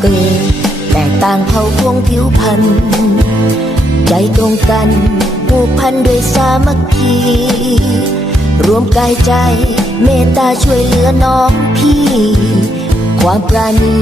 เกิดแตกต่างเผ่าพวงผิวพันธุ์ใจตรงกันผูกพันด้วยสามัคคี รวมกายใจเมตตาช่วยเหลือน้องพี่ ความปราณี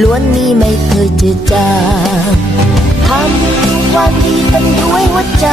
ล้วนมีไม่เคยจืดจางทำความดีกันด้วยหัวใจ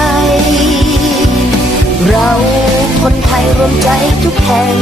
เราคนไทยรวมใจทุกแห่ง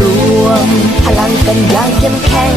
รวมพลังกันอย่างเข้มแข็ง